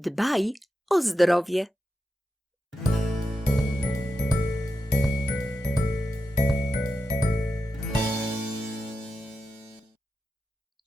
Dbaj o zdrowie.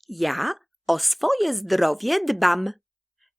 Ja o swoje zdrowie dbam.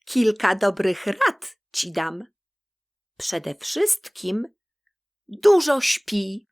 Kilka dobrych rad ci dam. Przede wszystkim dużo śpi.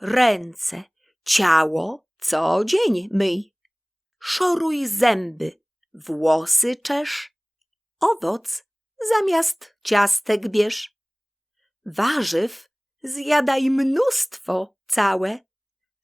Ręce, ciało co dzień myj. Szoruj zęby, włosy czesz. Owoc zamiast ciastek bierz. Warzyw zjadaj mnóstwo całe.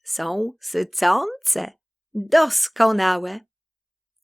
Są sycące, doskonałe.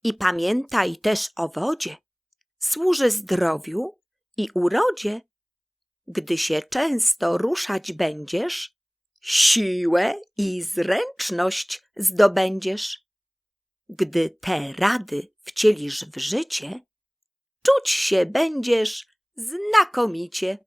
I pamiętaj też o wodzie. Służy zdrowiu i urodzie. Gdy się często ruszać będziesz, siłę i zręczność zdobędziesz. Gdy te rady wcielisz w życie, czuć się będziesz znakomicie.